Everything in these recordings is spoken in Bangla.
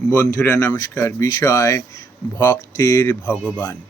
বন্ধুরা, নমস্কার। বিষয় ভক্তের ভগবান।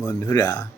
বন্ধুরা,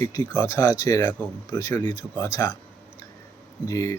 একটি কথা আছে এরকম, প্রচলিত কথা, যে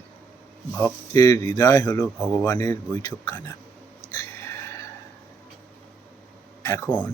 ভক্তের হৃদয় হলো ভগবানের বৈঠকখানা। এখন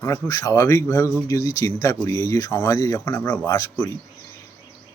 আমরা খুব স্বাভাবিকভাবে খুব যদি চিন্তা করি, এই যে সমাজে যখন আমরা বাস করি,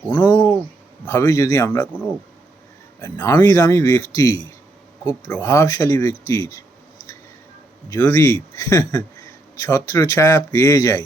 কোনোভাবে যদি আমরা কোনো নামি দামি ব্যক্তি খুব প্রভাবশালী ব্যক্তির। যদি ছত্রছায়া পেয়ে যাই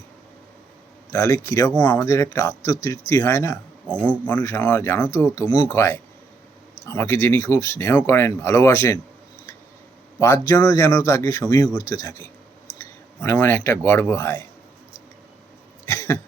তাহলে কীরকম আমাদের একটা আত্মতৃপ্তি হয় না? অমুক মানুষ আমার, জানো তো, তমুক হয়। আমাকে যিনি খুব স্নেহ করেন, ভালোবাসেন, পাঁচজনও যেন তাকে সমীহ করতে থাকে। মনে মনে একটা গর্ব হয়।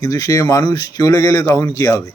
কিন্তু সে মানুষ চলে গেলে তখন কি হবে?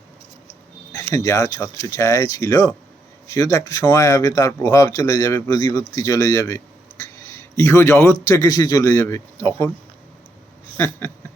যার ছত্রছায়ায় ছিল সেও তো একটা সময় হবে, তার প্রভাব চলে যাবে, প্রতিপত্তি চলে যাবে। ইহ জগৎ থেকে সে চলে যাবে, তখন?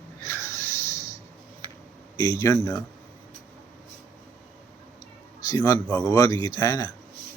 এই জন্য শ্রীমদ্ ভগবদ গীতায় না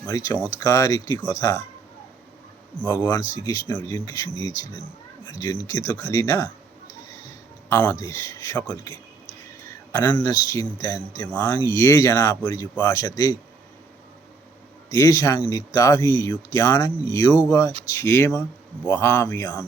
ভারী চমৎকার একটি কথা ভগবান শ্রীকৃষ্ণ অর্জুনকে শুনিয়েছিলেন। অর্জুনকে তো খালি না, আমাদের সকলকে। আনন্দশ্চিন্তায়ন্তে মাং ইয়ে জানা পরিজুপাসতে তেষাং নিত্যাভিযুক্তিয়ানাং যোগ ছেম বহামিয়হম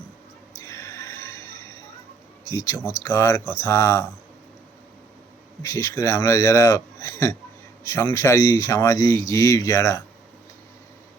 কি চমৎকার কথা। বিশেষ করে আমরা যারা সংসারী, সামাজিক জীব, যারা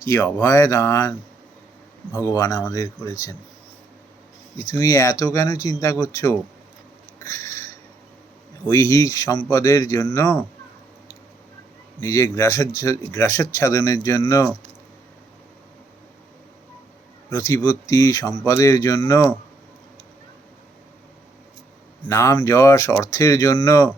কি অভয় দান ভগবান আমাদের করেছেন। তুমি এত কেন চিন্তা করছ? ঐহিক সম্পদের জন্য নিজের গ্রাসচ্ছ গ্রাসচ্ছাদনের জন্য প্রতিপত্তি, সম্পদের জন্য নাম, যশ, অর্থের জন্য,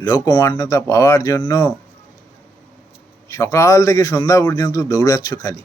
লোকমান্যতা পাওয়ার জন্য সকাল থেকে সন্ধ্যা পর্যন্ত দৌড়াচ্ছ খালি।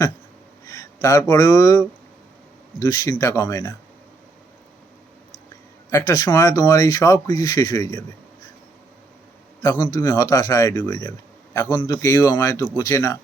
তারপরেও দুশ্চিন্তা কমে না। একটা সময় তোমার এই সব কিছু শেষ হয়ে যাবে। তখন তুমি হতাশায় ডুবে যাবে। এখন তো কেউ আমায় তো পোচে না।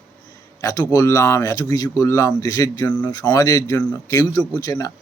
এত করলাম, এত কিছু করলাম দেশের জন্য, সমাজের জন্য, কেউ তো পোচে না।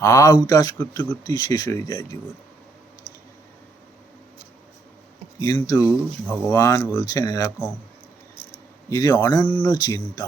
হা হুতাশ করতে করতেই শেষ হয়ে যায় জীবন। কিন্তু ভগবান বলছেন এরকম, যদি অনন্য চিন্তা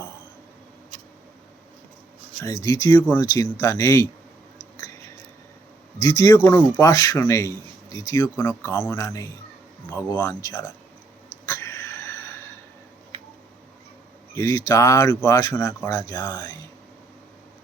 মানে দ্বিতীয় কোনো চিন্তা নেই, দ্বিতীয় কোনো উপাস্য নেই দ্বিতীয় কোনো কামনা নেই ভগবান ছাড়া। যদি তার উপাসনা করা যায়,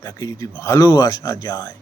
তাকে যদি ভালোবাসা যায়,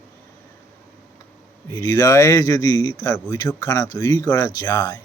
হৃদয়ে যদি তার বৈঠকখানা তৈরি করা যায়,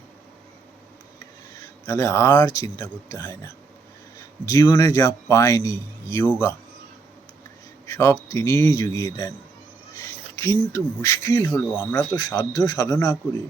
তাহলে আর চিন্তা করতে হয় না। জীবনে যা পায়নি যোগা সব তিনিই জুগিয়ে দেন। কিন্তু মুশকিল হলো, আমরা তো সাধ্য সাধনা করে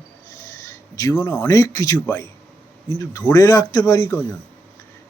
জীবনে অনেক কিছু পাই, কিন্তু ধরে রাখতে পারি কজন?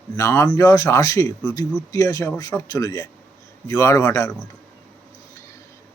নাম যশ আসে, প্রতিপত্তি আসে, আবার সব চলে যায়, জোয়ার ভাটার মতো।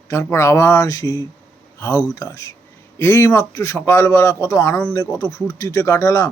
তারপর আবার সেই হাউতাস এই মাত্র সকালবেলা কত আনন্দে, কত ফুর্তিতে কাটালাম।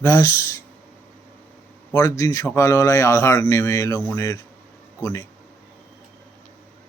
ব্যাস, পরের দিন সকালবেলায় আধার নেমে এলো মনের কোণে।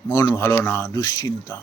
মন ভালো না, দুশ্চিন্তা।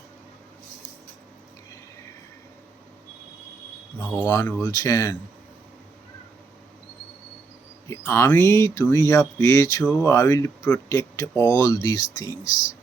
ভগবান বলছেন আমি, তুমি যা পেয়েছ I will protect all this things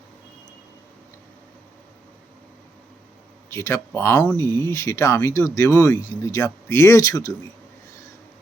যেটা পাওনি, সেটা আমি তো দেবই, কিন্তু যা পেয়েছ তুমি,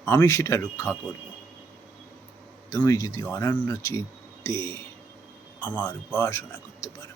আমি সেটা রক্ষা করব। তুমি যদি অনন্য চিত্তে আমার উপাসনা করতে পারো।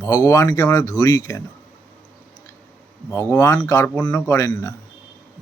ভগবানকে আমরা ধরি কেন? ভগবান কার্পণ্য করেন না।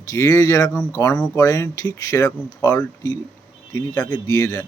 যে যেরকম কর্ম করেন, ঠিক সেরকম ফলটি তিনি তাকে দিয়ে দেন।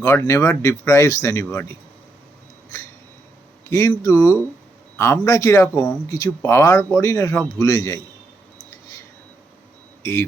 গড নেভার ডিপ্রাইভস এনিবডি কিন্তু আমরা কীরকম কিছু পাওয়ার পরই না সব ভুলে যাই। এই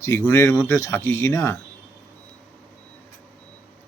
ত্রিগুণের মধ্যে থাকি কি না?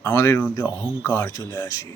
আমাদের মধ্যে অহংকার চলে আসে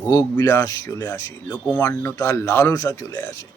ভোগ বিলাস চলে আসে লোকমান্যতার লালসা চলে আসে।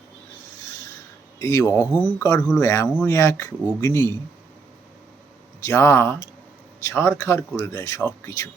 এই অহংকার হলো এমন এক অগ্নি যা ছাড়খাড় করে দেয় সব কিছু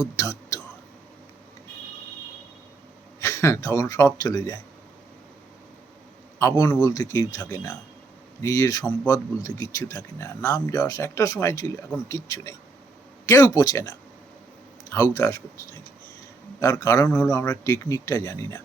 উদ্ধত্ত। তখন সব চলে যায়। আপন বলতে কেউ থাকে না, নিজের সম্পদ বলতে কিচ্ছু থাকে না, নাম যশ একটা সময় ছিল, এখন কিচ্ছু নেই। কেউ পোছে না। হাউতাস করতে থাকি। তার কারণ হলো আমরা টেকনিকটা জানি না।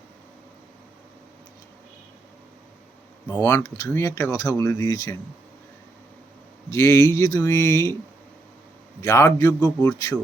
ভগবান প্রথমেই একটা কথা বলে দিয়েছেন যে, এই যে তুমি যাগযজ্ঞ করছ,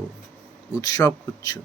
উৎসব করছ,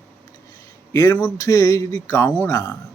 এর মধ্যে যদি কামনা,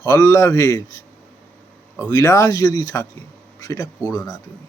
ফল লাভের অভিলাষ যদি থাকে, সেটা করো না তুমি।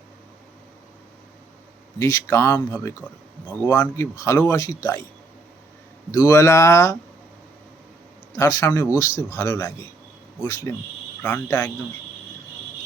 নিষ্কামভাবে করো। ভগবানকে ভালোবাসি তাই। দুবেলা তার সামনে বসতে ভালো লাগে। বসলে প্রাণটা একদম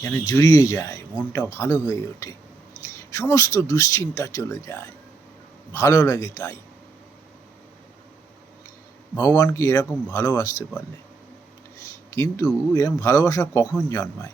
যেন জুড়িয়ে যায়, মনটা ভালো হয়ে ওঠে। সমস্ত দুশ্চিন্তা চলে যায়, ভালো লাগে তাই। ভগবানকে এরকম ভালোবাসতে পারলে? কিন্তু এরকম ভালোবাসা কখন জন্মায়?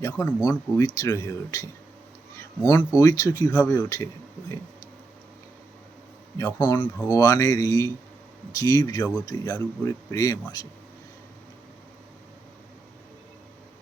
যখন মন পবিত্র হয়ে ওঠে। মন পবিত্র কীভাবে ওঠে? যখন ভগবানের এই জীব জগতে যার উপরে প্রেম আসে।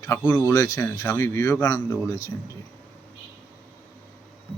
ঠাকুর বলেছেন, স্বামী বিবেকানন্দ বলেছেন যে,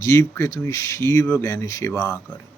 জীবকে তুমি শিব জ্ঞানে সেবা করো।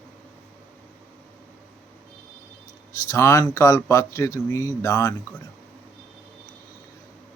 স্থান কাল পাত্রে তুমি দান করো।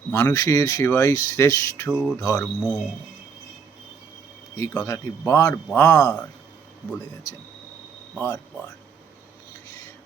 মানুষের সেবাই শ্রেষ্ঠ ধর্ম। এই কথাটি বারবার বলে গেছেন। বারবার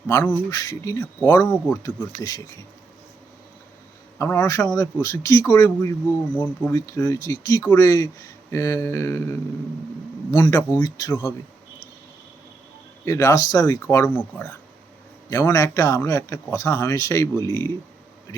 মানুষ সেটি না কর্ম করতে করতে শেখে। আমরা অনেক সময় আমাদের প্রশ্ন, কী করে বুঝব মন পবিত্র হয়েছে? কি করে মনটা পবিত্র হবে? এর রাস্তা ওই কর্ম করা। যেমন একটা, আমরা একটা কথা হামেশাই বলি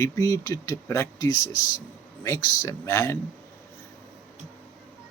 repeated practices makes a man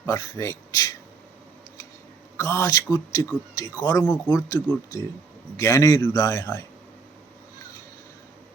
perfect কাজ করতে করতে, কর্ম করতে করতে জ্ঞানের উদয় হয়।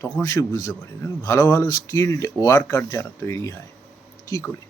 তখন সে বুঝতে পারে ভালো ভালো স্কিল্ড ওয়ার্কার যারা তৈরি হয়, কি করে?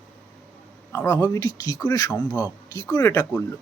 আমরা ভাবি, এটি কী করে সম্ভব? কি করে এটা করল?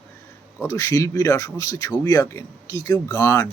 কত শিল্পীরা সমস্ত ছবি আঁকেন, কি কেউ গান?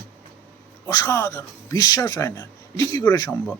অসাধারণ, বিশ্বাস হয় না, এটি কী করে সম্ভব?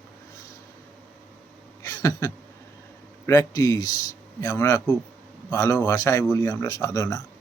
প্র্যাকটিস আমরা খুব ভালো ভাষায় বলি, আমরা সাধনা।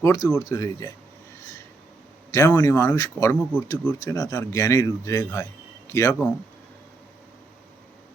করতে করতে হয়ে যায়। তেমনই মানুষ কর্ম করতে করতে না তার জ্ঞানের উদ্রেক হয়। কীরকম?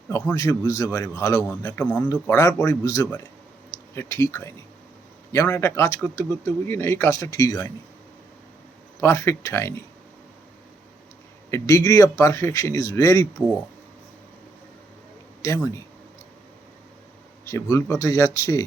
তখন সে বুঝতে পারে ভালো মন্দ। একটা মন্দ করার পরেই বুঝতে পারে এটা ঠিক হয়নি। যেমন একটা কাজ করতে করতে বুঝি না, এই কাজটা ঠিক হয়নি। পারফেক্ট হয়নি। Degree of perfection is very poor তেমনি সে ভুল পথে যাচ্ছে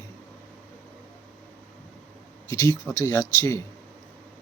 ঠিক পথে যাচ্ছে,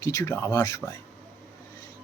কিছুটা আভাস পায়।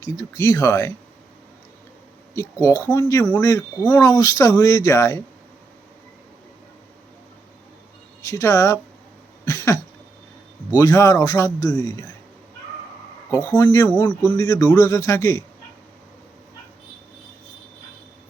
কিন্তু কি হয়? যে কখন যে মনের কোন অবস্থা হয়ে যায়, সেটা বোঝার অসাধ্য হয়ে যায়। কখন যে মন কোন দিকে দৌড়াতে থাকে,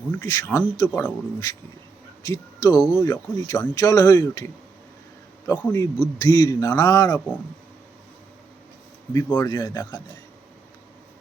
মনকে শান্ত করা বড় মুশকিল। চিত্ত যখনই চঞ্চল হয়ে ওঠে, তখনই বুদ্ধির নানা রকম বিপর্যয় দেখা দেয়,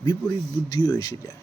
বিপরীত বুদ্ধিও এসে যায়।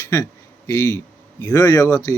এই গৃহ জগতে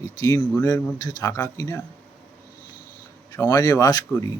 এই তিন গুণের মধ্যে থাকা কিনা সমাজে বাস করি,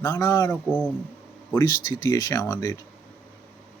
নানা রকম পরিস্থিতি এসে আমাদের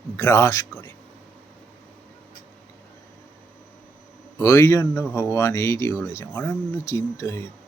গ্রাস করে। ওই জন্য ভগবান এইটি বলেছে অনন্য চিন্ত হয়ে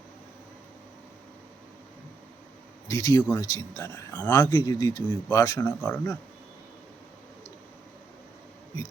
দ্বিতীয় কোনো চিন্তা নয়। আমাকে যদি তুমি উপাসনা করো না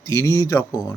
তিনি তখন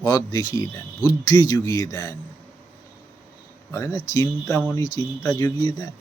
পথ দেখিয়ে দেন, বুদ্ধি জুগিয়ে দেন। বলে না, চিন্তামণি চিন্তা জুগিয়ে দেন।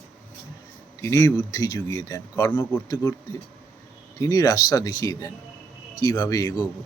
তিনিই বুদ্ধি জুগিয়ে দেন, কর্ম করতে করতে তিনি রাস্তা দেখিয়ে দেন, কীভাবে এগোবো।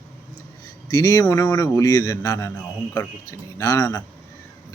তিনি মনে মনে বলিয়ে দেন, না না না, অহংকার করতে নেই, না না না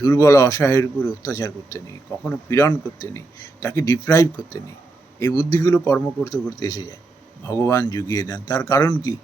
দুর্বল, অসহায়ের উপরে অত্যাচার করতে নেই, কখনো পীড়ন করতে নেই, তাকে ডিপ্রাইভ করতে নেই। এই বুদ্ধিগুলো কর্ম করতে করতে এসে যায়। ভগবান জুগিয়ে দেন। তার কারণ কি?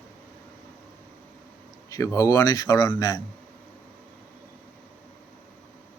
সে ভগবানের স্মরণ নেন।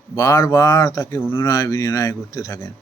বারবার তাকে অনুনয় বিনিময় করতে থাকেন।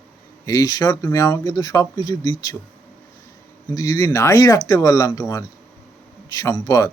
হে ঈশ্বর, তুমি আমাকে তো সব কিছু দিচ্ছ। কিন্তু যদি নাই রাখতে পারলাম তোমার সম্পদ,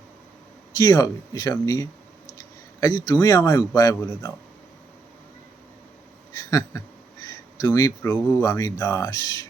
কি হবে এসব নিয়ে? কাজে তুমি আমায় উপায় বলে দাও। তুমি প্রভু, আমি দাস।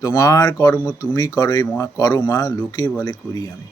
তোমার কর্ম তুমি করো মা করো মা, লোকে বলে করি আমি।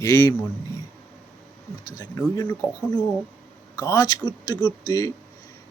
এই মন নিয়ে করতে থাকেন। ওই জন্য কখনো কাজ করতে করতে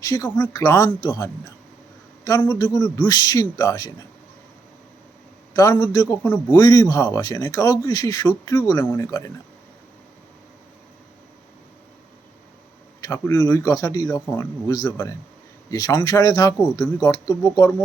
সে কখনো ক্লান্ত হন না। তার মধ্যে কোনো দুশ্চিন্তা আসে না। তার মধ্যে কখনো বৈরী ভাব আসে না। কাউকে সে শত্রু বলে মনে করে না। ঠাকুরের ওই কথাটি তখন বুঝতে পারেন যে সংসারে থাকো, তুমি কর্তব্য কর্ম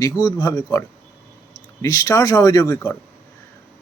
নিখুঁতভাবে করো নিষ্ঠা সহযোগে করো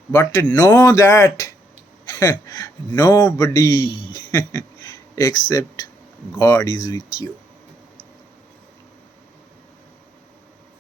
but know that nobody except God is with you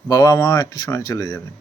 বাবা মা একটা সময় চলে যাবেন।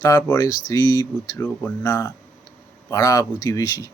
তারপরে স্ত্রী, পুত্র, কন্যা, পাড়া প্রতিবেশী।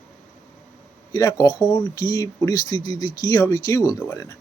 এরা কখন কি পরিস্থিতিতে কি হবে কেউ বলতে পারে না।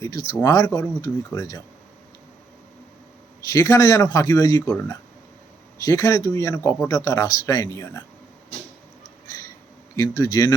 এটা তোমার কর্ম, তুমি করে যাও। সেখানে যেন ফাঁকিবাজি করো না। সেখানে তুমি যেন কপটতার আশ্রয় নিও না। কিন্তু যেন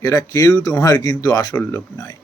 এরা কেউ তোমার কিন্তু আসল লোক নয়।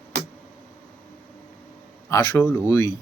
আসল ওই।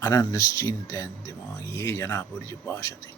আনন্দ চিন্তেন দেমা ইয়ে জানা পরিচয় সাথে।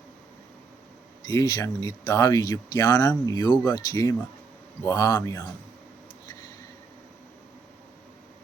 तेषां नित्याभियुक्त्यानां योगक्षेम বহামি আহম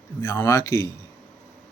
তুমি আমাকেই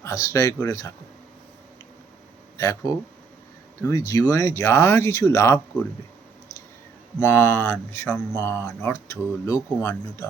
আশ্রয় করে থাকো দেখো তুমি জীবনে যা কিছু লাভ করবে মান সম্মান অর্থ লোকমান্যতা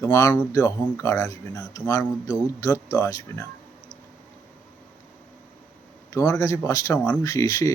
তোমার মধ্যে অহংকার আসবে না তোমার মধ্যে উদ্ধত্ত আসবে না তোমার কাছে পাঁচটা মানুষ এসে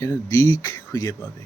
যেন দিক খুঁজে পাবে।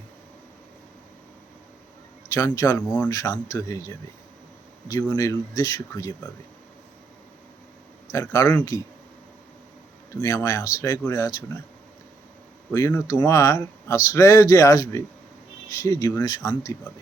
চঞ্চল মন শান্ত হয়ে যাবে। জীবনের উদ্দেশ্য খুঁজে পাবে। তার কারণ কি? তুমি আমায় আশ্রয় করে আছো না? ওই জন্য তোমার আশ্রয়ে যে আসবে, সে জীবনে শান্তি পাবে।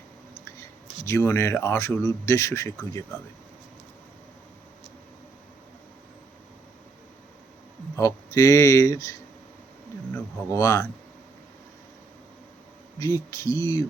জীবনের আসল উদ্দেশ্য সে খুঁজে পাবে। ভক্তের জন্য ভগবান যে কি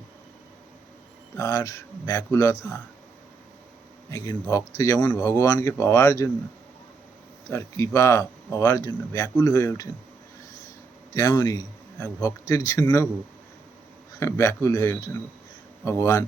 তার ব্যাকুলতা। একজন ভক্ত যেমন ভগবানকে পাওয়ার জন্য, তার কৃপা পাওয়ার জন্য ব্যাকুল হয়ে ওঠেন, তেমনি এক ভক্তের জন্য ব্যাকুল হয়ে ওঠেন ভগবান।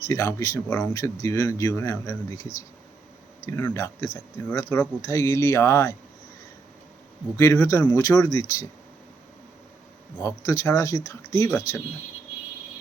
শ্রী রামকৃষ্ণ পরমহংসের জীবন জীবনে আমরা দেখেছি, তিনি ডাকতে থাকতেন, ওরা, তোরা কোথায় গেলি? আয়। বুকের ভেতর মোচড় দিচ্ছে। ভক্ত ছাড়া সে থাকতেই পারছেন না।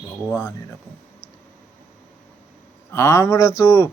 ভগবান এরকম। আমরা তো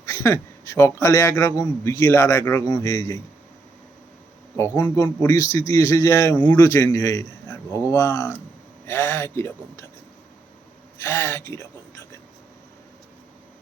সকালে একরকম, বিকেল আর একরকম হয়ে যাই। কখন কোন পরিস্থিতি এসে যায় মুডও চেঞ্জ হয়ে যায়। আর ভগবান একই রকম থাকেন। একই রকম থাকেন।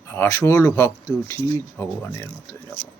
আসল ভক্ত ঠিক ভগবানের মতো এরকম।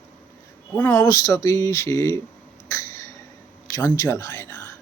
কোনো অবস্থাতেই সে চঞ্চল হয় না।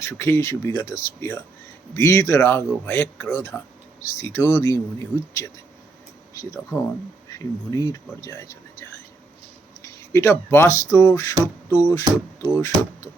সুখেশু বিগত স্পৃহ ভীত রাগ ভয় ক্রোধ স্থিতোদি মুনি উচ্চতে সে তখন সেই মুনির পর্যায়ে চলে যায়। এটা বাস্তব, সত্য সত্য সত্য।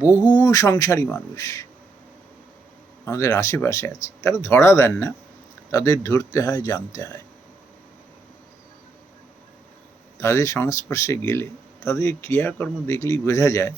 বহু সংসারী মানুষ আমাদের আশেপাশে আছে। তারা ধরা দেন না, তাদের ধরতে হয়, জানতে হয়। তাদের সংস্পর্শে গেলে তাদের ক্রিয়াকর্ম দেখলেই বোঝা যায়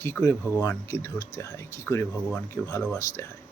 কি করে ভগবানকে ধরতে হয়, কি করে ভগবানকে ভালোবাসতে হয়।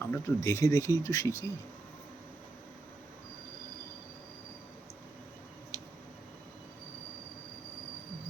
আমরা তো দেখে দেখেই তো শিখি।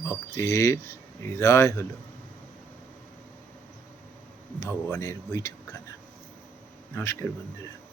ভক্তের হৃদয় হলো ভগবানের বৈঠকখানা। নমস্কার বন্ধুরা।